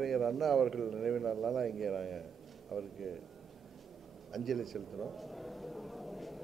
பேரறிஞர் அண்ணா அவர்கள் நினைவு நாளால் இங்கே நாங்கள் அவருக்கு அஞ்சலி செலுத்தினோம்.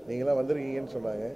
நீங்களாம் வந்திருக்கீங்கன்னு சொன்னாங்க.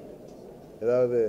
ஏதாவது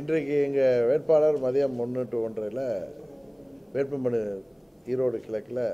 இன்றைக்கு எங்கள் வேட்பாளர் மதியம் ஒன்று டு ஒன்றரையில் வேட்புமனு ஈரோடு கிழக்கில்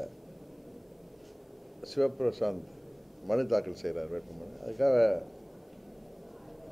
சிவபிரசாந்த் மனு தாக்கல் செய்கிறார் வேட்புமனு. அதுக்காக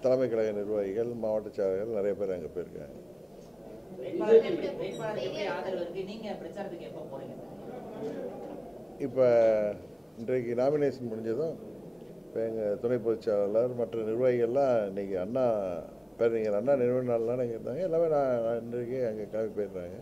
தலைமை கழக நிர்வாகிகள் மாவட்ட செயலாளர்கள் நிறைய பேர் அங்கே போயிருக்காங்க. இப்போ இன்றைக்கு நாமினேஷன் முடிஞ்சதும் இப்போ எங்கள் துணை பொதுச் மற்ற நிர்வாகிகள்லாம் இன்றைக்கி அண்ணா பேரறிஞர் அண்ணா நினைவு நாள்லாம் இங்கே இருந்தாங்க எல்லாமே நான் இன்றைக்கு அங்கே கிளம்பி போயிடுறாங்க.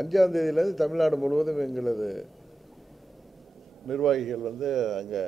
அஞ்சாம் தேதியிலேருந்து தமிழ்நாடு முழுவதும் எங்களது நிர்வாகிகள் வந்து அங்கே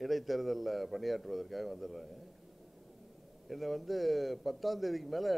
இடைத்தேர்தலில் பணியாற்றுவதற்காக வந்துடுறாங்க. என்னை வந்து பத்தாம் தேதிக்கு மேலே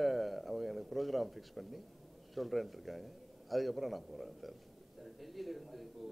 அவங்க எனக்கு ப்ரோக்ராம் ஃபிக்ஸ் பண்ணி சொல்கிறேன்ட்டு இருக்காங்க அதுக்கப்புறம் நான் போகிறேன் சார் டெல்லியில இருந்து இப்போ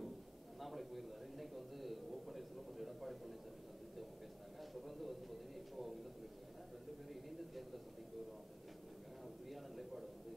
அண்ணாமலை போயிருந்தாரு. இன்னைக்கு வந்து ஓ பன்னீர்செல்வம் மற்றும் எடப்பாடி பழனிசாமி சந்திச்சு அவங்க பேசினாங்க. தொடர்ந்து வந்து பார்த்தீங்கன்னா இப்போ அவங்க என்ன சொல்லியிருக்காங்கன்னா ரெண்டு பேரும் இணைந்து தேர்தலை சந்திக்க வரும் அப்படின்னு சொல்லி சொல்லியிருக்காங்க. அவங்க ஃப்ரீயான நிலைப்பாடு வந்து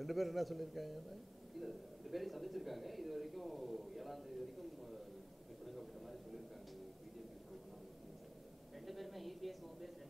ரெண்டு பேரும் என்ன சொல்லியிருக்காங்க? இல்ல ரெண்டு பேரையும் சந்திச்சிருக்காங்க. இது வரைக்கும் ஏழாம் தேதி வரைக்கும் பிணக்கப்பட்ட மாதிரி சொல்லியிருக்காங்க. பிஜேபி ரெண்டு பேருமே இபிஎஸ் ஓபிஎஸ் ரெண்டு பேருமே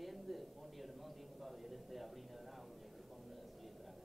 சேர்ந்து போட்டியிடணும் திமுக எதிர்த்து அப்படிங்கிறத அவங்க விருப்பம்னு சொல்லியிருக்கிறாங்க.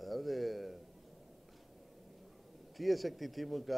அதாவது தீய சக்தி திமுக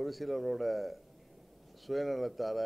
ஒரு சிலரோட சுயநலத்தால்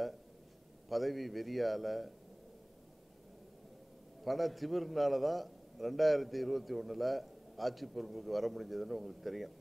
பதவி வெறியால் பண திமிர்னால தான் ரெண்டாயிரத்தி இருபத்தி ஒன்றில் ஆட்சி பொறுப்புக்கு வர முடிஞ்சதுன்னு உங்களுக்கு தெரியும்.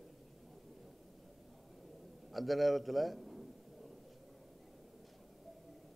அந்த நேரத்தில்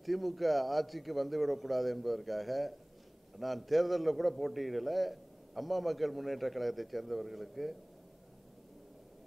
திமுக ஆட்சிக்கு வந்துவிடக்கூடாது என்பதற்காக நான் தேர்தலில் கூட போட்டியிடலை. அம்மா மக்கள் முன்னேற்ற கழகத்தைச் சேர்ந்தவர்களுக்கு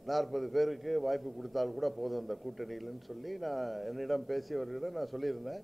நாற்பது பேருக்கு வாய்ப்பு கொடுத்தால் கூட போதும் அந்த கூட்டணியில்னு சொல்லி நான் என்னிடம் பேசியவர்களிடம் நான் சொல்லியிருந்தேன்.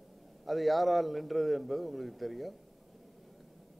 அது யாரால் நின்றது என்பது உங்களுக்கு தெரியும்.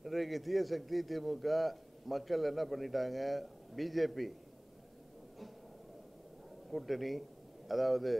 இன்றைக்கு தீய சக்தி திமுக மக்கள் என்ன பண்ணிட்டாங்க? பிஜேபி கூட்டணி அதாவது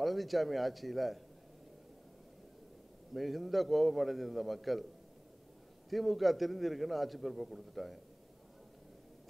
பழனிசாமி ஆட்சியில் மிகுந்த கோபம் மக்கள் திமுக தெரிஞ்சிருக்குன்னு ஆட்சி பொறுப்பை கொடுத்துட்டாங்க.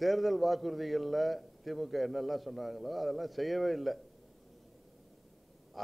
தேர்தல் வாக்குறுதிகளில் திமுக என்னெல்லாம் சொன்னாங்களோ அதெல்லாம் செய்யவே இல்லை.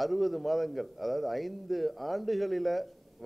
அறுபது மாதங்கள் அதாவது ஐந்து ஆண்டுகளில்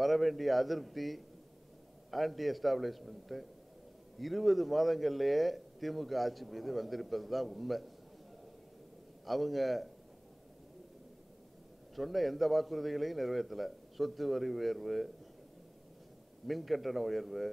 வர வேண்டிய அதிருப்தி ஆன்டி எஸ்டாப்ளிஷ்மெண்ட்டு இருபது மாதங்கள்லேயே திமுக ஆட்சி மீது வந்திருப்பது தான் உண்மை. அவங்க சொன்ன எந்த வாக்குறுதிகளையும் நிறைவேற்றலை. சொத்து வரி உயர்வு மின் கட்டண உயர்வு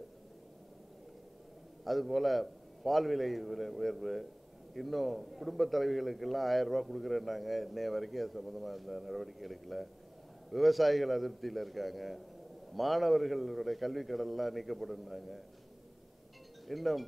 அதுபோல் பால் விலை உயர்வு. இன்னும் குடும்ப தலைவிகளுக்கெல்லாம் ஆயிரம் கொடுக்குறேன்னாங்க. இன்னைய வரைக்கும் அது சம்மந்தமாக இந்த நடவடிக்கை எடுக்கல. விவசாயிகள் அதிருப்தியில் இருக்காங்க. மாணவர்களுடைய கல்வி கடன்லாம் நீக்கப்படுனாங்க இன்னும்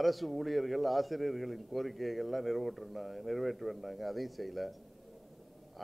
அரசு ஊழியர்கள் ஆசிரியர்களின் கோரிக்கைகள்லாம் நிறைவேற்றினாங்க நிறைவேற்றுவேன்னாங்க. அதையும் செய்யலை.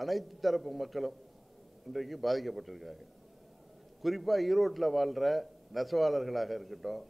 அனைத்து தரப்பு மக்களும் இன்றைக்கு பாதிக்கப்பட்டிருக்காங்க. குறிப்பாக ஈரோட்டில் வாழ்கிற நெசவாளர்களாக இருக்கட்டும்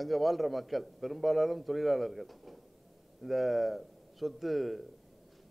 அங்கே வாழ்கிற மக்கள் பெரும்பாலான தொழிலாளர்கள் இந்த சொத்து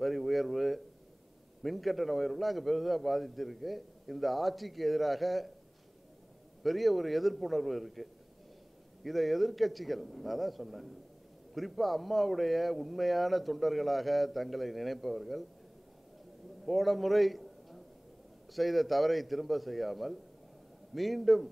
வரி உயர்வு மின்கட்டண உயர்வுலாம் அங்கே பெருசாக பாதித்திருக்கு. இந்த ஆட்சிக்கு எதிராக பெரிய ஒரு எதிர்ப்புணர்வு இருக்குது இதை எதிர்க்கட்சிகள் நான் தான் சொன்னேன். குறிப்பாக அம்மாவுடைய உண்மையான தொண்டர்களாக தங்களை நினைப்பவர்கள் போன முறை செய்த தவறை திரும்ப செய்யாமல் மீண்டும்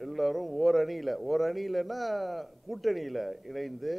எல்லோரும் ஓர் அணியில் கூட்டணியில் இணைந்து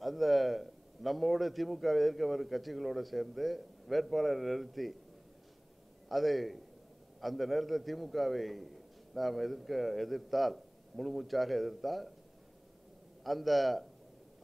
அந்த நம்மோடு திமுக எதிர்க்க வரும் கட்சிகளோடு சேர்ந்து வேட்பாளரை நிறுத்தி அதை அந்த நேரத்தில் திமுகவை நாம் எதிர்க்க எதிர்த்தால் முழுமூச்சாக எதிர்த்தால் அந்த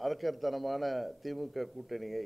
அரக்கர்த்தனமான திமுக கூட்டணியை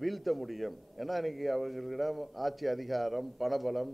வீழ்த்த முடியும். ஏன்னா இன்னைக்கு அவர்களிடம் ஆட்சி அதிகாரம் பணபலம்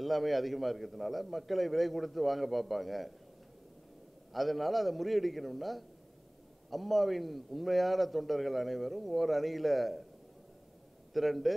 எல்லாமே அதிகமாக இருக்கிறதுனால மக்களை விலை கொடுத்து வாங்க பார்ப்பாங்க. அதனால் அதை முறியடிக்கணும்னா அம்மாவின் உண்மையான தொண்டர்கள் அனைவரும் ஓர் அணியில் திரண்டு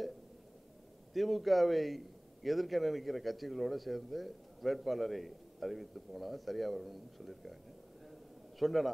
திமுகவை எதிர்க்க நினைக்கிற கட்சிகளோடு சேர்ந்து வேட்பாளரை அறிவித்து போனால் சரியாக வரணும்னு சொல்லியிருக்காங்க. சொன்னனா.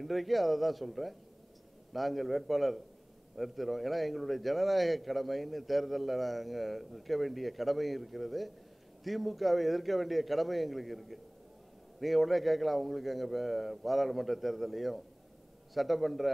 இன்றைக்கு அதை தான் சொல்கிறேன் நாங்கள் வேட்பாளர் நிறுத்துகிறோம் ஏன்னா எங்களுடைய ஜனநாயக கடமைன்னு தேர்தலில் நாங்கள் நிற்க வேண்டிய கடமை இருக்கிறது. திமுகவை எதிர்க்க வேண்டிய கடமை எங்களுக்கு இருக்குது நீங்கள் உடனே கேட்கலாம் உங்களுக்கு எங்கள் பாராளுமன்ற தேர்தலையும் சட்டமன்ற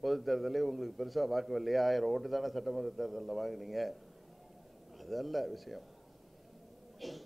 பொது தேர்தலையும் உங்களுக்கு பெருசாக வாக்கு இல்லையா? ஆயிரம் ஓட்டு தானே சட்டமன்ற தேர்தலில் வாங்குனீங்க. அதல்ல விஷயம்.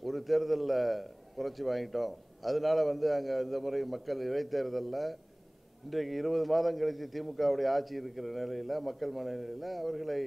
ஒரு தேர்தலில் குறைச்சி வாங்கிட்டோம். அதனால வந்து அங்கே இந்த முறை மக்கள் இடைத்தேர்தலில். இன்றைக்கு இருபது மாதம் கழித்து திமுகவுடைய ஆட்சி இருக்கிற நிலையில் மக்கள் மனநிலையில் அவர்களை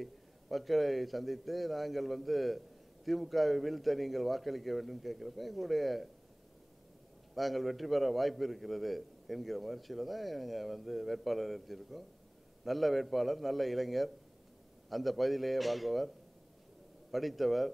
மக்களை சந்தித்து நாங்கள் வந்து திமுகவை வீழ்த்த நீங்கள் வாக்களிக்க வேண்டும் கேட்குறப்ப எங்களுடைய நாங்கள் வெற்றி பெற வாய்ப்பு இருக்கிறது என்கிற முயற்சியில் தான் நாங்கள் வந்து வேட்பாளர் நிறுத்தியிருக்கோம் நல்ல வேட்பாளர் நல்ல இளைஞர். அந்த பகுதியிலேயே வாழ்பவர் படித்தவர்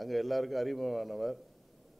அங்கே எல்லாருக்கும் அறிமுகமானவர்.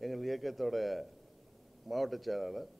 எங்கள் இயக்கத்தோட மாவட்ட செயலாளர்.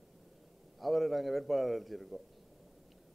அவரை நாங்கள் வேட்பாளர் நிறுத்தியிருக்கோம்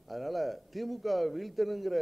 அதனால் திமுக வீழ்த்தணுங்கிற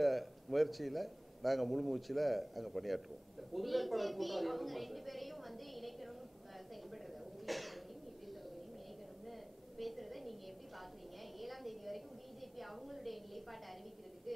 முயற்சியில் நாங்கள் முழு மூச்சில் அங்கே பணியாற்றுவோம். இந்த பொது வேட்பாளர் BJP கூட்டம் அது அவங்க எப்படி ரெண்டு பேரையும் வந்து இணைக்கணும்னு அஹ், செயல்படுறத ஓபிஎஸ் அவர்களையும் இபிஎஸ் அவர்களையும் இணைக்கணும்னு பேசுறத நீங்க எப்படி பாக்குறீங்க ஏழாம் தேதி வரைக்கும் பிஜேபி அவங்களுடைய நிலைப்பாட்டை அறிவிக்கிறதுக்கு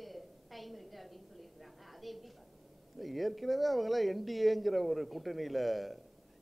டைம் இருக்கு அப்படின்னு சொல்லியிருக்காங்க அதை எப்படி பாக்குறீங்க ஏற்கனவே அவங்களாம் என்டிஏங்கிற ஒரு கூட்டணியில்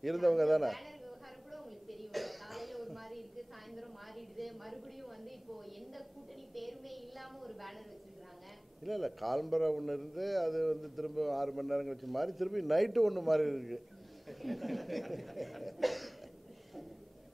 இருந்தவங்க தானே பேனர் விவகாரம் கூட உங்களுக்கு தெரியும் காலையில ஒரு மாதிரி இருக்கு சாயந்தரம் மாறிடுது மறுபடியும் வந்து இப்போ எந்த கூட்டணி பேருமே இல்லாம ஒரு பேனர் வச்சிருக்காங்க இல்லை இல்லை காலம்பரை ஒன்று இருந்து அது வந்து திரும்ப ஆறு மணி நேரம் கழிச்சு மாறி திரும்பி நைட்டு ஒன்று மாதிரி இருக்குது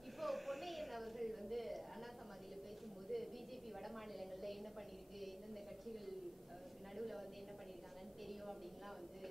இப்போ பொன்னையன் அவர்கள் வந்து அண்ணா சமாதியில பேசும்போது பிஜேபி வட மாநிலங்கள்ல என்ன பண்ணிருக்கு எந்தெந்த கட்சிகள் அஹ், நடுவுல வந்து என்ன பண்ணிருக்காங்கன்னு தெரியும் அப்படின்லாம் வந்து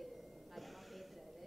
அதிகமா பேசுறாரு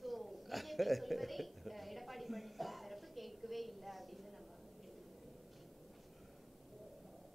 ஸோ பிஜேபி சொல்வதை அஹ், எடப்பாடி பழனிசாமி தரப்பு கேட்கவே இல்லை அப்படின்னு நம்ம எடுத்துக்கணும்.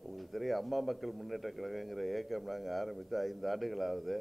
உங்களுக்கு தெரியும் அம்மா மக்கள் முன்னேற்ற கழகங்கிற இயக்கம் நாங்கள் ஆரம்பித்து ஐந்து ஆண்டுகள் ஆகுது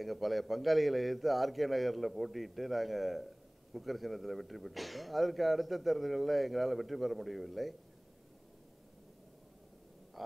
எங்கள் பழைய பங்காளிகளை எதிர்த்து ஆர்கே நகரில் போட்டியிட்டு நாங்கள் குக்கர் சின்னத்தில் வெற்றி பெற்றிருக்கோம். அதற்கு அடுத்த தேர்தல்களில் எங்களால் வெற்றி பெற முடியவில்லை.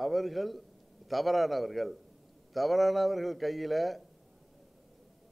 அவர்கள் தவறானவர்கள். தவறானவர்கள் கையில்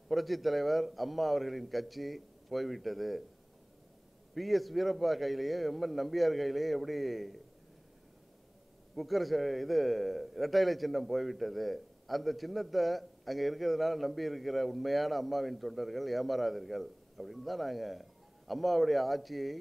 புரட்சி தலைவர் அம்மா அவர்களின் கட்சி போய்விட்டது. பிஎஸ் வீரப்பா கையிலேயும் எம்என் நம்பியார் கையிலையும் எப்படி குக்கர் இது இரட்டைலை சின்னம் போய்விட்டது. அந்த சின்னத்தை அங்கே இருக்கிறதுனால நம்பி இருக்கிற உண்மையான அம்மாவின் தொண்டர்கள் ஏமாறாதீர்கள் அப்படின்னு தான் நாங்கள் அம்மாவுடைய ஆட்சியை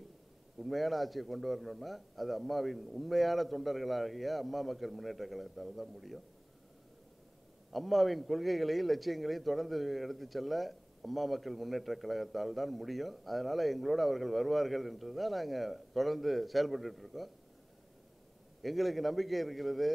உண்மையான ஆட்சியை கொண்டு வரணும்னா அது அம்மாவின் உண்மையான தொண்டர்களாகிய அம்மா மக்கள் முன்னேற்ற கழகத்தால் தான் முடியும். அம்மாவின் கொள்கைகளையும் லட்சியங்களையும் தொடர்ந்து எடுத்து செல்ல அம்மா மக்கள் முன்னேற்ற கழகத்தால் தான் முடியும். அதனால் எங்களோடு அவர்கள் வருவார்கள் என்று தான் நாங்கள் தொடர்ந்து செயல்பட்டுருக்கோம் எங்களுக்கு நம்பிக்கை இருக்கிறது.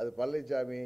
அது பழனிசாமி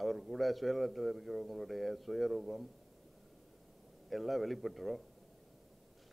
அவர் கூட சுயநலத்தில் இருக்கிறவங்களுடைய சுயரூபம் எல்லாம் வெளிப்பட்டுரும்.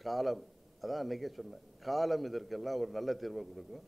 காலம் அதான் அன்னைக்கே சொன்னேன். காலம் இதற்கெல்லாம் ஒரு நல்ல தீர்வை கொடுக்கும்.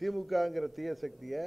திமுகங்கிற தீய சக்தியை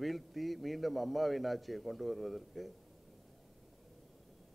வீழ்த்தி மீண்டும் அம்மாவின் ஆட்சியை கொண்டு வருவதற்கு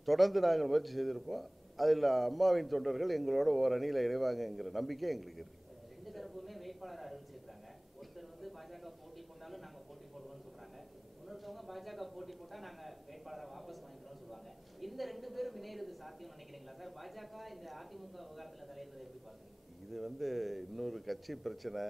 தொடர்ந்து நாங்கள் முயற்சி செய்திருப்போம். அதில் அம்மாவின் தொண்டர்கள் எங்களோட ஓர் அணியில் இணைவாங்கங்கிற நம்பிக்கை எங்களுக்கு இருக்குது ரெண்டு தரப்புமே வேட்பாளர் அறிவிச்சிருக்காங்க ஒருத்தர் வந்து பாஜக போட்டி போட்டாலும் நாங்க போட்டி போடுவோம்னு சொல்றாங்க இன்னொருத்தவங்க பாஜக போட்டி போட்டா நாங்க வேட்பாளரை வாபஸ் வாங்கிக்கிறோம்னு சொல்லுவாங்க இந்த ரெண்டு பேரும் இணையிறது சாத்தியம் நினைக்கிறீங்களா சார் பாஜக இந்த அதிமுக விவகாரத்துல தலையிடுறதை எப்படி பாக்குறீங்க இது வந்து இன்னொரு கட்சி பிரச்சனை.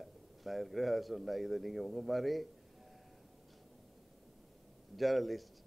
நான் ஏற்கனவே அதை சொன்னேன். இதை நீங்கள் உங்கள் மாதிரி ஜேர்னலிஸ்ட்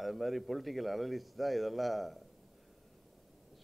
அது மாதிரி பொலிட்டிக்கல் அனலிஸ்ட் தான் இதெல்லாம்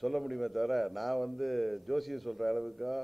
சொல்ல முடியுமே தவிர நான் வந்து ஜோசியம் சொல்கிற அளவுக்கோ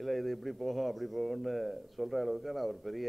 இல்லை இது இப்படி போகும் அப்படி போகும்னு சொல்கிற அளவுக்கு நான் ஒரு பெரிய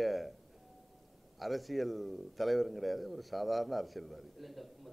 அரசியல் தலைவரும் கிடையாது. ஒரு சாதாரண அரசியல்வாதி.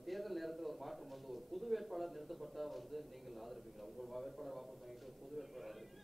தேர்தல் நேரத்தில் ஒரு மாற்றம் வந்து ஒரு புது வேட்பாளர் நிறுத்தப்பட்டால் வந்து நீங்கள் ஆதரிப்பீங்களா? உங்கள் வேட்பாளர் வாபஸ் வாங்கிட்டு ஒரு புது வேட்பாளர் ஆதரிப்பீங்களா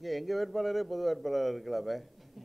இங்கே எங்கள் வேட்பாளரே பொது வேட்பாளராக இருக்கலாமே.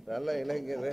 நல்ல இளைஞர்.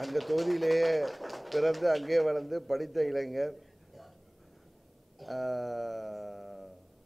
அங்கே தொகுதியிலேயே பிறந்து அங்கேயே வளர்ந்து படித்த இளைஞர்.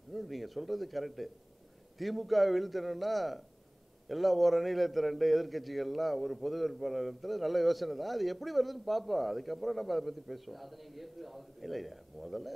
இன்னும் நீங்கள் சொல்கிறது கரெக்டு திமுக வீழ்த்தணும்னா எல்லாம் ஓரணியில் திரண்டு எதிர்க்கட்சிகள்லாம் ஒரு பொது வேட்பாளர் இடத்துல நல்ல யோசனை தான். அது எப்படி வருதுன்னு பார்ப்போம். அதுக்கப்புறம் நம்ம அதை பற்றி பேசுவோம். இல்லை. முதல்ல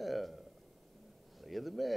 எதுவுமே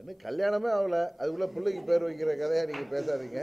இன்னும் கல்யாணமே ஆகலை. அதுக்குள்ளே பிள்ளைக்கு பேர் வைக்கிற கதையாக நீங்கள் பேசாதீங்க.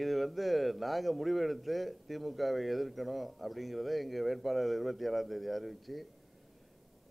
இது வந்து நாங்கள் முடிவெடுத்து திமுகவை எதிர்க்கணும் அப்படிங்கிறத எங்கள் வேட்பாளர் இருபத்தி ஏழாம் தேதி அறிவித்து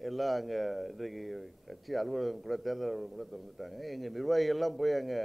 எல்லாம் அங்கே இன்றைக்கு கட்சி அலுவலகம் கூட தேர்தல் அலுவலகம் கூட திறந்துட்டாங்க. எங்கள் நிர்வாகிகள்லாம் போய் அங்கே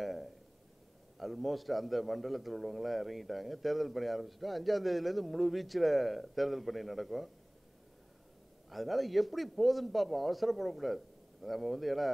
ஆல்மோஸ்ட் அந்த மண்டலத்தில் உள்ளவங்களாம் இறங்கிட்டாங்க. தேர்தல் பணி ஆரம்பிச்சிட்டோம். அஞ்சாம் தேதியிலேருந்து முழு வீச்சில் தேர்தல் பணி நடக்கும். அதனால் எப்படி போகுதுன்னு பார்ப்போம் அவசரப்படக்கூடாது. நம்ம வந்து ஏன்னா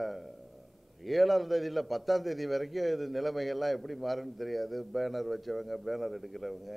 ஏழாம் தேதி இல்லை பத்தாம் தேதி வரைக்கும் இது நிலைமைகள்லாம் எப்படி மாறுன்னு தெரியாது. பேனர் வச்சவங்க பேனர் எடுக்கிறவங்க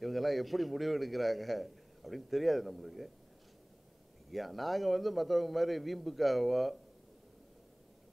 இவங்கெல்லாம் எப்படி முடிவு எடுக்கிறாங்க அப்படின்னு தெரியாது நம்மளுக்கு. ஏன் நாங்கள் வந்து மற்றவங்க மாதிரி வீம்புக்காகவோ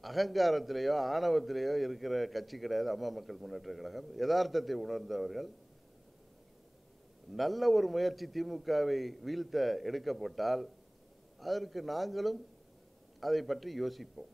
அகங்காரத்திலேயோ ஆணவத்திலேயோ இருக்கிற கட்சி கிடையாது. அம்மா மக்கள் முன்னேற்ற கழகம். யதார்த்தத்தை உணர்ந்தவர்கள். நல்ல ஒரு முயற்சி திமுகவை வீழ்த்த எடுக்கப்பட்டால் அதற்கு நாங்களும் அதை பற்றி யோசிப்போம்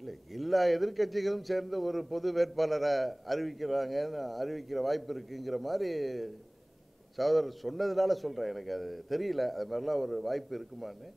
இல்லை எல்லா எதிர்க்கட்சிகளும் சேர்ந்து ஒரு பொது வேட்பாளரை அறிவிக்கிறாங்கன்னு அறிவிக்கிற வாய்ப்பு இருக்குங்கிற மாதிரி சகோதரர் சொன்னதுனால சொல்கிறேன் எனக்கு அது தெரியல. அது மாதிரிலாம் ஒரு வாய்ப்பு இருக்குமான்னு.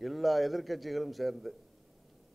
எல்லா எதிர்க்கட்சிகளும் சேர்ந்து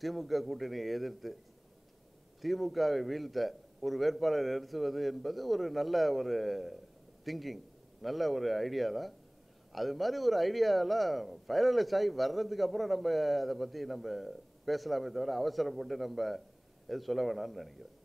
திமுக கூட்டணியை எதிர்த்து திமுகவை வீழ்த்த ஒரு வேட்பாளர் நிறுத்துவது என்பது ஒரு நல்ல ஒரு திங்கிங் நல்ல ஒரு ஐடியா தான். அது மாதிரி ஒரு ஐடியாலாம் ஃபைனலைஸ் ஆகி வர்றதுக்கு அப்புறம் நம்ம அதை பற்றி நம்ம பேசலாமே தவிர அவசரப்பட்டு நம்ம எதுவும் சொல்ல வேணாம்னு நினைக்கிறேன்.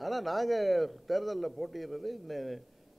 ஆனால் நாங்கள் தேர்தலில் போட்டியிடுறது இன்னும்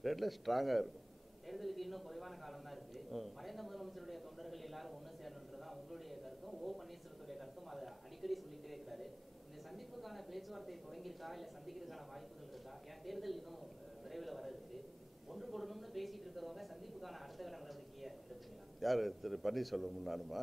ரேட்டில் ஸ்ட்ராங்காக இருக்கும் தேர்தலுக்கு இன்னும் குறைவான காலம் தான் இருக்கு ம். மறைந்த முதலமைச்சருடைய தொண்டர்கள் எல்லாரும் ஒண்ணு சேரணுன்றதுதான் உங்களுடைய கருத்தும் ஓ பன்னீர்செல்வத்துடைய கருத்தும் அதை அடிக்கடி சொல்லிட்டே இருக்கிறாரு இந்த சந்திப்புக்கான பேச்சுவார்த்தை தொடங்கியிருக்கா இல்ல சந்திக்கிறதுக்கான வாய்ப்புகள் இருக்கா ஏன் தேர்தல் இன்னும் அஹ், விரைவில் வர இருக்கு ஒன்று போடணும்னு பேசிட்டு இருக்கிறவங்க சந்திப்புக்கான அடுத்த கட்ட நடவடிக்கையை எடுப்பீங்களா யார்? திரு பன்னீர்செல்வம் நானுமா?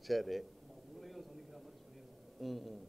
சரி. ம் ம்.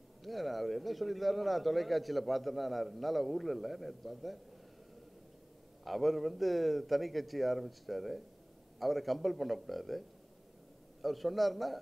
அவர் என்ன சொல்லியிருந்தாருன்னு நான் தொலைக்காட்சியில் பார்த்தேன்னா நான் ரெண்டு நாள் ஊரில் இல்லை நேற்று பார்த்தேன். அவர் வந்து தனி கட்சி ஆரம்பிச்சிட்டாரு. அவரை கம்பல் பண்ணக்கூடாது. அவர் சொன்னார்னா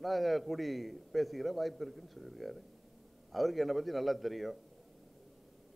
நாங்கள் கூடி பேசிக்கிற வாய்ப்பு இருக்குன்னு சொல்லியிருக்காரு. அவருக்கு என்னை பற்றி நல்லா தெரியும்.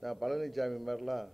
நான் பழனிசாமி மாதிரிலாம்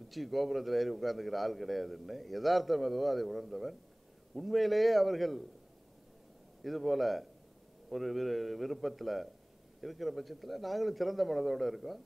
உச்சி கோபுரத்தில் ஏறி உட்காந்துக்கிற ஆள் கிடையாதுன்னு யதார்த்தம் எதுவோ அதை உணர்ந்தவன். உண்மையிலேயே அவர்கள் இதுபோல் ஒரு விரு விருப்பத்தில் இருக்கிற பட்சத்தில் நாங்களும் திறந்த மனதோடு இருக்கோம்.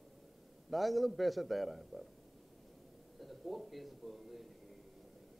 நாங்களும் பேச தயாராக இருப்பார் இந்த கோர்ட் கேஸ் இப்போ வந்து இன்னைக்கு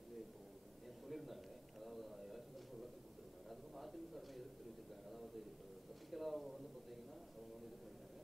இது இப்போ நேத்து சொல்லியிருந்தாங்க அதாவது எலெக்ஷன் கமிஷன் விளக்கம் கொடுத்துருக்காங்க அதுக்கு அதிமுக சார்பாக எதிர்ப்பு தெரிவிச்சிருக்காங்க அதாவது இப்போ சசிகலாவை வந்து பார்த்தீங்கன்னா அவங்க வந்து இது பண்ணிட்டாங்க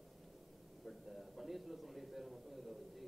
பட் பன்னீர்செல்வத்துடைய பேரை மட்டும் இதில் வச்சு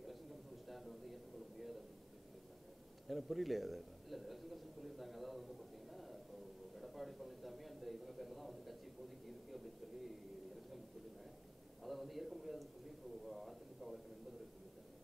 எலெக்ஷன் கமிஷன் ஸ்டாண்ட் வந்து ஏற்றுக்கொள்ள முடியாது அப்படின்னு சொல்லி சொல்லியிருக்காங்க எனக்கு புரியலையே அது இல்ல எலெக்ஷன் கமிஷன் சொல்லியிருந்தாங்க அதாவது வந்து பார்த்தீங்கன்னா இப்போ எடப்பாடி பழனிசாமி அந்த இவங்க பேர்ல தான் வந்து கட்சி இப்போதைக்கு இருக்கு அப்படின்னு சொல்லி எலெக்ஷன் கமிஷன் சொல்லியிருந்தாங்க அதை வந்து ஏற்க முடியாதுன்னு சொல்லி இப்போ வழக்கம் என்பது சொல்லியிருக்காங்க.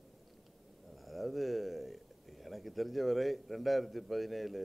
அதாவது எனக்கு தெரிஞ்சவரை ரெண்டாயிரத்தி பதினேழு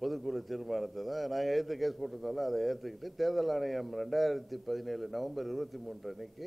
பொதுக்குழு தீர்மானத்தை தான் நாங்கள் ஏற்று கேஸ் போட்டிருந்தாலும் அதை ஏற்றுக்கிட்டு தேர்தல் ஆணையம் ரெண்டாயிரத்தி பதினேழு நவம்பர் இருபத்தி மூன்று அன்னைக்கு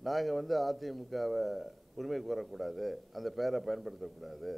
நாங்கள் வந்து அதிமுகவை உரிமை கூறக்கூடாது அந்த பெயரை பயன்படுத்தக்கூடாது.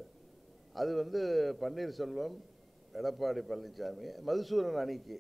அது வந்து பன்னீர்செல்வம் எடப்பாடி பழனிசாமி மதுசூரன் அணிக்கு.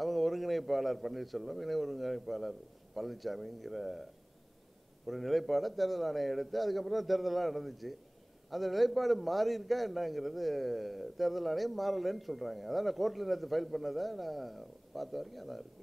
அவங்க ஒருங்கிணைப்பாளர் பன்னீர்செல்வம் இணை ஒருங்கிணைப்பாளர் பழனிசாமிங்கிற ஒரு நிலைப்பாடை தேர்தல் ஆணையம் எடுத்து அதுக்கப்புறம் தான் நடந்துச்சு. அந்த நிலைப்பாடு மாறியிருக்கா என்னங்கிறது தேர்தல் ஆணையம் மாறலைன்னு சொல்கிறாங்க அதான் நான் கோர்ட்டில் நேற்று ஃபைல் பண்ணதை நான் பார்த்த வரைக்கும் அதான் இருக்குது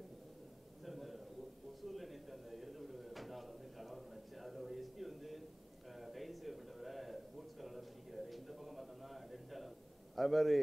அது மாதிரி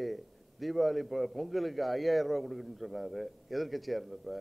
தீபாவளி இப்போ பொங்கலுக்கு ஐயாயிரம் ரூபா கொடுக்கணும்னு சொன்னார் எதிர்க்கட்சியாக இருந்தப்ப.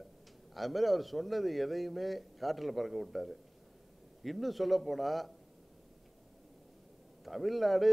அது மாதிரி அவர் சொன்னது எதையுமே காற்றில் பறக்க விட்டார். இன்னும் சொல்லப்போனால் தமிழ்நாடு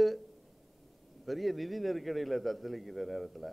பெரிய நிதி நெருக்கடியில் தத்தளிக்கிற நேரத்தில்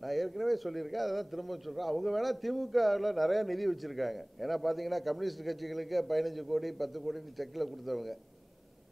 நான் ஏற்கனவே சொல்லியிருக்கேன் அதை தான் திரும்ப சொல்கிறேன் அவங்க வேணால் திமுகவில் நிறையா நிதி வச்சுருக்காங்க. ஏன்னா பார்த்தீங்கன்னா கம்யூனிஸ்ட் கட்சிகளுக்கு பதினஞ்சு கோடி பத்து கோடின்னு செக்கில் கொடுத்தவங்க.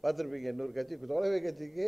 பார்த்துருப்பீங்க இன்னொரு கட்சி தொலைவை கட்சிக்கு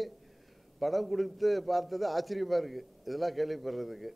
பணம் கொடுத்து பார்த்தது ஆச்சரியமாக இருக்குது இதெல்லாம் கேள்விப்படுறதுக்கு.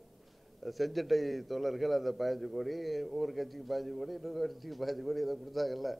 செஞ்சட்டை தோழர்கள் அந்த பதினஞ்சு கோடி ஒவ்வொரு கட்சிக்கு பதினஞ்சு கோடி இன்னொரு கட்சிக்கு பதினஞ்சு கோடி இதை கொடுத்தாங்கல்ல.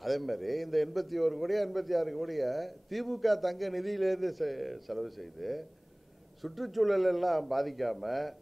அதே மாதிரி இந்த எண்பத்தி ஒரு கோடியா எண்பத்தி ஆறு கோடியை திமுக தங்க நிதியிலேருந்து செ- செலவு செய்து சுற்றுச்சூழல் எல்லாம் பாதிக்காமல்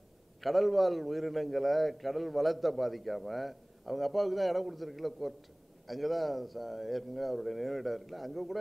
கடல்வாழ் உயிரினங்களை கடல் வளத்தை பாதிக்காமல் அவங்க அப்பாவுக்கு தான் இடம் கொடுத்துருக்குல்ல கோர்ட். அங்கே தான் ச- ஏற்கனவே அவருடைய நினைவிடம் இருக்குல்ல. அங்கே கூட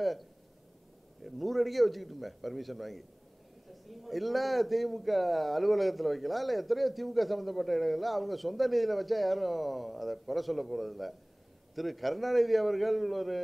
நூறு அடிக்கே வச்சுக்கிட்டுமே பர்மிஷன் வாங்கி. இல்லை திமுக அலுவலகத்தில் வைக்கலாம் இல்லை எத்தனையோ திமுக சம்மந்தப்பட்ட இடங்களில் அவங்க சொந்த நிதியில் வச்சா யாரும் அதை குறை சொல்ல போகிறதில்ல திரு கருணாநிதி அவர்கள் ஒரு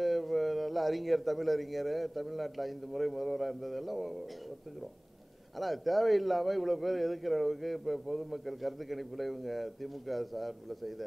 நல்ல அறிஞர் தமிழ் அறிஞர் தமிழ்நாட்டில் ஐந்து முறை முதல்வராக இருந்ததெல்லாம் ஒத்துக்கிறோம். ஆனால் தேவையில்லாமல் இவ்வளோ பேர் எதுக்கிற அளவுக்கு இப்போ பொதுமக்கள் கருத்து கணிப்பில் இவங்க திமுக சார்பில் செய்த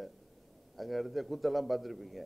அங்கே எடுத்த கூத்தெல்லாம் பார்த்துருப்பீங்க.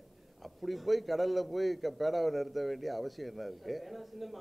அப்படி போய் கடலில் போய் க பேடாவை நிறுத்த வேண்டிய அவசியம் என்ன இருக்குது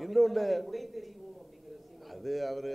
இன்னொன்று அது அவர்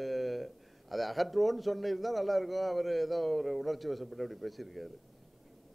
அதை அகற்றுவோன்னு சொன்னிருந்தால் நல்லாயிருக்கும் அவர் ஏதோ ஒரு உணர்ச்சி வசப்பட்டு அப்படி பேசியிருக்காரு.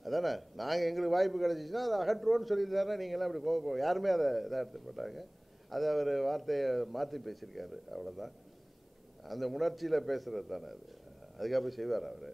அதானே? நாங்கள் எங்களுக்கு வாய்ப்பு கிடச்சிச்சின்னா அதை அகற்றுவோன்னு சொல்லியிருந்தாருன்னா நீங்களாம் அப்படி கோவம் யாருமே அதை இதாக எடுத்துக்க மாட்டாங்க. அதை அவர் வார்த்தையை மாற்றி பேசியிருக்காரு. அவ்வளோதான் அந்த உணர்ச்சியில் பேசுகிறது தானே அது. அதுக்காக போய் செய்வார் அவர்.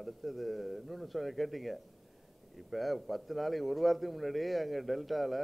அடுத்தது இன்னொன்று சொ கேட்டீங்க. இப்போ பத்து நாளைக்கு ஒரு வாரத்துக்கு முன்னாடி அங்கே டெல்டாவில்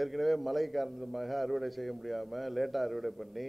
ஏற்கனவே மழை காரணமாக அறுவடை செய்ய முடியாமல் லேட்டாக அறுவடை பண்ணி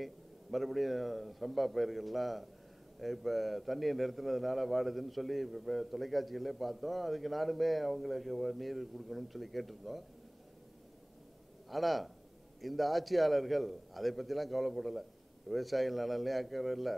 மறுபடியும் சம்பா பயிர்கள்லாம் இப்போ தண்ணியை நிறுத்தினதுனால வாடுதுன்னு சொல்லி இப்போ தொலைக்காட்சிகளே பார்த்தோம். அதுக்கு நானுமே அவங்களுக்கு நீர் கொடுக்கணும்னு சொல்லி கேட்டிருந்தோம். ஆனால் இந்த ஆட்சியாளர்கள் அதை பற்றிலாம் கவலைப்படலை. விவசாயிகள் நலன்லேயும் அக்கறை இல்லை.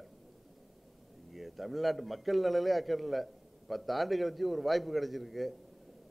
தமிழ்நாட்டு மக்கள் நலன்லேயும் அக்கறை இல்லை. பத்து ஆண்டு கழிச்சு ஒரு வாய்ப்பு கிடைச்சிருக்கு.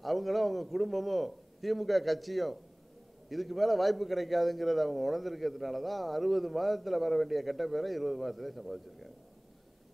அவங்களும் அவங்க குடும்பமும் திமுக கட்சியும் இதுக்கு மேலே வாய்ப்பு கிடைக்காதுங்கிறத அவங்க உணர்ந்திருக்கிறதுனால தான் அறுபது மாதத்தில் வர வேண்டிய கெட்ட பேரை இருபது மாதத்துலேயே சம்பாதிச்சிருக்காங்க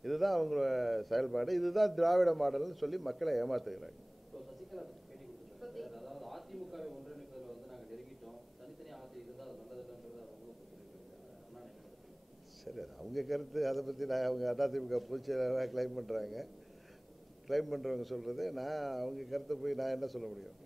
இதுதான் அவங்களோட செயல்பாடு. இதுதான் திராவிட மாடல்னு சொல்லி மக்களை ஏமாத்துகிறாங்க. சரி அவங்க கருத்து. அதை பற்றி நான் அவங்க அதிமுக பொதுச்செயலாளராக கிளைம் பண்ணுறாங்க கிளைம் பண்ணுறவங்க சொல்கிறது நான் அவங்க கருத்தை போய் நான் என்ன சொல்ல முடியும்?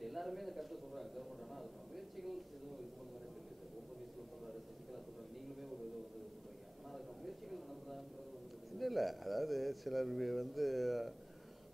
இல்லை இல்லை அதாவது சிலர் வந்து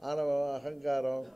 ஆணவம் அகங்காரம்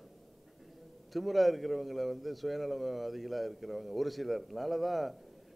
திமிரா இருக்கிறவங்கள வந்து சுயநலவாதிகளாக இருக்கிறவங்க. ஒரு சிலர்னால தான்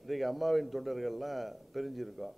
இன்றைக்கு அம்மாவின் தொண்டர்கள்லாம் பிரிஞ்சிருக்கோம்.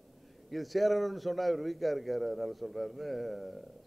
இது சேரணும்னு சொன்னால் இவர் வீக்காக இருக்கார் அதனால சொல்கிறாருன்னு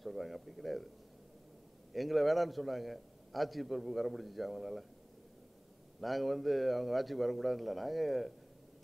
சொல்கிறாங்க அப்படி கிடையாது. எங்களை வேணான்னு சொன்னாங்க. ஆட்சி பொறுப்பு கரம்பிடிச்சிச்சு அவங்களால. நாங்கள் வந்து அவங்க ஆட்சிக்கு வரக்கூடாதுன்னு இல்லை நாங்கள்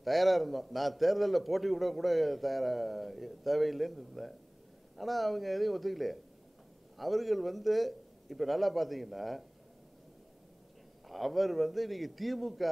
தயாராக இருந்தோம். நான் தேர்தலில் போட்டி விட கூட தயாராக தேவையில்லைன்னு இருந்தேன். ஆனால் அவங்க எதையும் ஒத்துக்கலையே. அவர்கள் வந்து இப்போ நல்லா பார்த்தீங்கன்னா அவர் வந்து இன்றைக்கி திமுக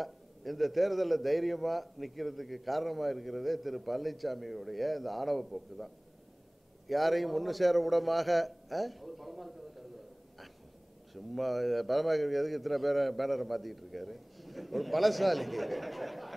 இந்த தேர்தலில் தைரியமாக நிற்கிறதுக்கு காரணமாக இருக்கிறதே திரு பழனிசாமியுடைய இந்த ஆணவ போக்கு தான் யாரையும் ஒன்று சேர விடமாக ஆ? அவர் பலமா இருக்கிறத கருதுறாரு சும்மா பலமாக எதுக்கு இத்தனை பேரை பேனரை மாற்றிக்கிட்டு இருக்காரு? ஒரு பலசாலி.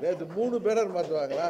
நேற்று மூணு பேனர் மாற்றுவாங்களா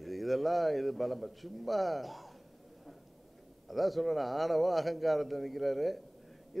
இது இதெல்லாம் இது பலம். சும்மா அதான் சொல்கிறேன் ஆணவம் அகங்காரத்தை நிற்கிறாரு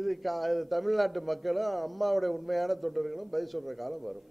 இது கா இது தமிழ்நாட்டு மக்களும் அம்மாவுடைய உண்மையான தொண்டர்களும் பதில் சொல்கிற காலம் வரும்.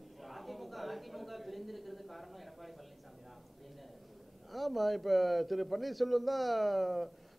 ஆமாம் இப்போ திரு பன்னீர்செல்வம் தான்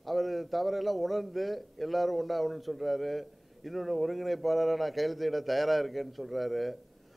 அவர் தவறெல்லாம் உணர்ந்து எல்லாரும் ஒன்றாகணும்னு சொல்கிறாரு இன்னொன்று ஒருங்கிணைப்பாளராக நான் கையெழுத்திட தயாராக இருக்கேன்னு சொல்கிறாரு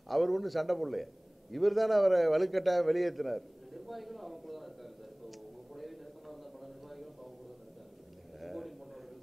அவர் ஒன்றும் சண்டை போடலையே. இவர் தானே அவரை வலுக்கட்டாயம் வெளியேற்றினார்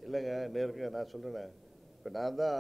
இல்லைங்க. நேருக்கு நான் சொல்கிறேன் இப்போ நான் தான்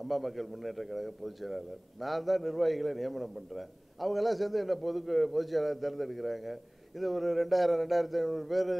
அம்மா மக்கள் முன்னேற்ற கழக பொதுச் செயலாளர். நான் தான் நிர்வாகிகளை நியமனம் பண்ணுறேன் அவங்கெல்லாம் சேர்ந்து என்ன பொது பொதுச் செயலாளர் தேர்ந்தெடுக்கிறாங்க. இது ஒரு ரெண்டாயிரம் ரெண்டாயிரத்தி ஐநூறு பேர்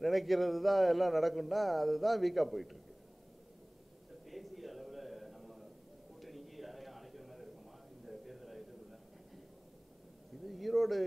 நினைக்கிறது தான் எல்லாம் நடக்கும்னா அதுதான் வீக்காக போயிட்டுருக்கு சார், தேசிய அளவுல நம்ம கூட்டணிக்கு யாரையும் அழைக்கிற மாதிரி இருக்குமா இந்த தேர்தலை எதிர்கொள்ள இது ஈரோடு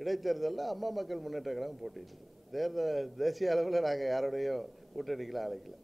இடைத்தேர்தலில் அம்மா மக்கள் முன்னேற்ற கழகம் போட்டியிடுது. தேர்தல் தேசிய அளவில் நாங்கள் யாரோடையும் கூட்டணிக்கெலாம் அழைக்கல.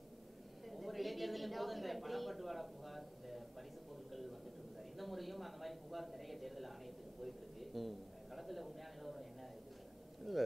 இல்லை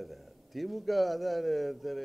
திமுக அதான் திரு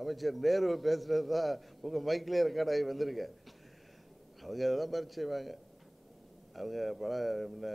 அமைச்சர் நேரு பேசுகிறது தான் உங்கள் மைக்கிலே ரெக்கார்ட் ஆகி வந்திருக்க. அவங்க அதை தான் பறிச்சு செய்வாங்க அவங்க பணம் முன்ன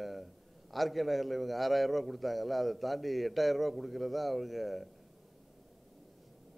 ஆர்கே நகரில் இவங்க ஆறாயிரம் ரூபா கொடுத்தாங்கல்ல அதை தாண்டி எட்டாயிரம் ரூபா கொடுக்குறதா அவங்க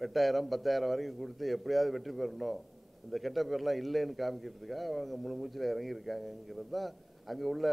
எட்டாயிரம் பத்தாயிரம் வரைக்கும் கொடுத்து எப்படியாவது வெற்றி பெறணும். இந்த கெட்ட பேர்லாம் இல்லைன்னு காமிக்கிறதுக்காக அவங்க முழு மூச்சில் இறங்கியிருக்காங்கங்கிறது தான் அங்கே உள்ள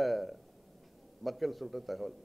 மக்கள் சொல்கிற தகவல்.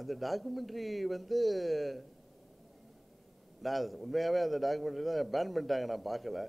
அந்த டாக்குமெண்ட்ரி வந்து நான் உண்மையாகவே அந்த டாக்குமெண்ட்ரி தான் பேன் பண்ணிட்டாங்க நான் பார்க்கல.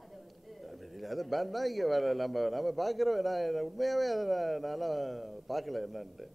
அதை வந்து அது பேன் தான் இங்கே வர நம்ம நம்ம பார்க்குற நான் உண்மையாகவே அதை நான் நான்லாம் பார்க்கல என்னன்ட்டு.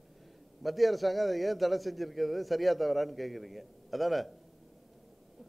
மத்திய அரசாங்கம் அதை ஏன் தடை செஞ்சுருக்கிறது சரியா தவறான்னு கேட்குறீங்க அதானே?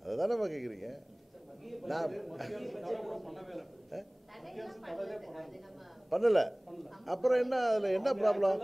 அதை தானே நம்ம கேட்குறீங்க நான் பண்ணல. அப்புறம் என்ன அதில் என்ன ப்ராப்ளம்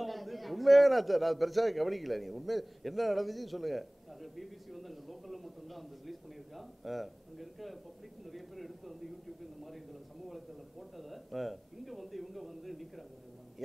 உண்மையாக நான் நான் பெருசாக கவனிக்கல நீங்கள் உண்மை என்ன நடந்துச்சுன்னு சொல்லுங்கள்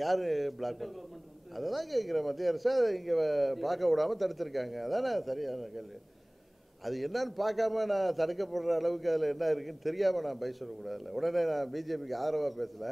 யார் பிளாக் அதை தான் கேட்குறேன். மத்திய அரசு அதை இங்கே பார்க்க விடாமல் தடுத்திருக்காங்க. அதானே சரியான கேள்வி. அது என்னன்னு பார்க்காம நான் தடுக்கப்படுற அளவுக்கு அதில் என்ன இருக்குன்னு தெரியாமல் நான் பை சொல்லக்கூடாதுல்ல. உடனே நான் பிஜேபிக்கு ஆதரவாக பேசல.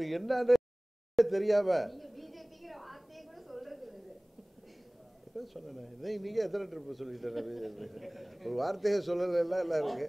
ஒன்று என்னன்னு நீங்க இப்போ சொன்னேன். இதை நீங்கள் எத்தனை ட்ரிப்பு சொல்லிட்டேன் ஒரு வார்த்தையை சொல்லலை எல்லாம் இருக்கு?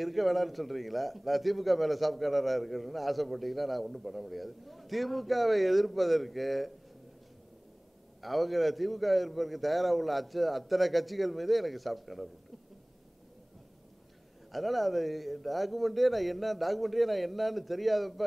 இருக்க. வேணாம்னு சொல்கிறீங்களா நான் திமுக மேலே சாப்கார்டராக இருக்கணும்னு ஆசைப்பட்டீங்கன்னா நான் ஒன்றும் பண்ண முடியாது. திமுகவை எதிர்ப்பதற்கு அவங்க திமுக எதிர்ப்பதற்கு தயாராக உள்ள அச்ச அத்தனை கட்சிகள் மீது எனக்கு சாஃப்ட் கார்டர் உண்டு. அதனால் அது டாக்குமெண்ட்டே நான் என்ன டாக்குமெண்ட்டே நான் என்னன்னு தெரியாதப்ப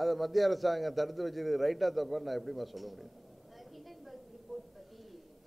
அதை மத்திய அரசாங்கம் தடுத்து வச்சுருக்கு. ரைட்டாக தப்பான்னு நான் எப்படிம்மா சொல்ல முடியும்?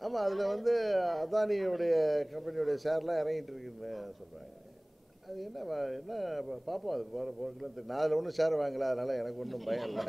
ஆமாம் அதில் வந்து அதானியுடைய கம்பெனியுடைய ஷேர்லாம் இறங்கிட்டு இருக்குன்னு சொல்கிறாங்க அது என்ன என்ன பார்ப்போம் அது போகிற போக்கில். தெரியும் நான் அதில் ஒன்றும் ஷேர் வாங்கல அதனால் எனக்கு ஒன்றும் பயம் இல்லை.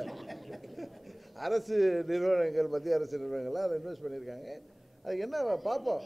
அரசு நிறுவனங்கள் மத்திய அரசு நிறுவனங்கள்லாம் அதை இன்வெஸ்ட் பண்ணியிருக்காங்க. அது என்ன பார்ப்போம்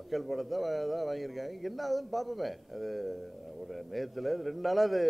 மக்கள் படத்தை தான் வாங்கியிருக்காங்க. என்ன ஆகுதுன்னு பார்ப்போமே. அது ஒரு நேரத்தில் ரெண்டு நாளாக அது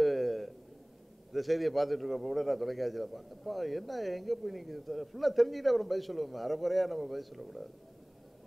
இந்த செய்தியை பார்த்துட்டு இருக்கப்போ கூட நான் தொலைக்காட்சியில் பார்த்தப்பா என்ன எங்கே போய் நீங்கள் ஃபுல்லாக தெரிஞ்சுக்கிட்டு அப்புறம் பதில் சொல்லுவோம். அரைக்குறையாக நம்ம பதில் சொல்லக்கூடாது.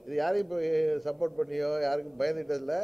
இது யாரையும் இப்போ சப்போர்ட் பண்ணியோ யாருக்கும் பயந்துட்டதில்ல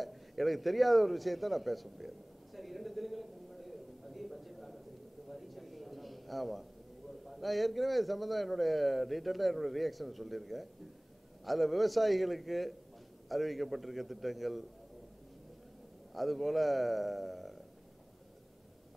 எனக்கு தெரியாத ஒரு விஷயத்தை நான் பேச முடியாது. ஆமாம் நான் ஏற்கனவே இது சம்மந்தம் என்னுடைய டீட்டெயிலாக என்னுடைய ரியாக்ஷன் சொல்லியிருக்கேன். அதில் விவசாயிகளுக்கு அறிவிக்கப்பட்டிருக்க திட்டங்கள். அதுபோல்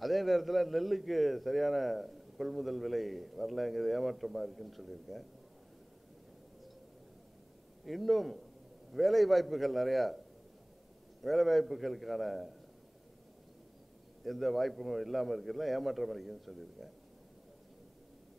அதே நேரத்தில் நெல்லுக்கு சரியான கொள்முதல் விலை வரலங்கிறது ஏமாற்றமாக இருக்குன்னு சொல்லியிருக்கேன். இன்னும் வேலை வாய்ப்புகள் நிறையா வேலை வாய்ப்புகளுக்கான எந்த வாய்ப்பும் இல்லாமல் இருக்கிறதுல ஏமாற்றம் அளிக்குதுன்னு சொல்லியிருக்கேன்.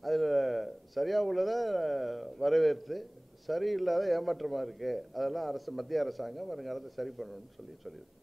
அதில் சரியாக உள்ளதை வரவேற்று சரியில்லாத ஏமாற்றமாக இருக்குது அதெல்லாம் அரசு மத்திய அரசாங்கம் வருங்காலத்தை சரி பண்ணணும்னு சொல்லி சொல்லியிருக்கேன்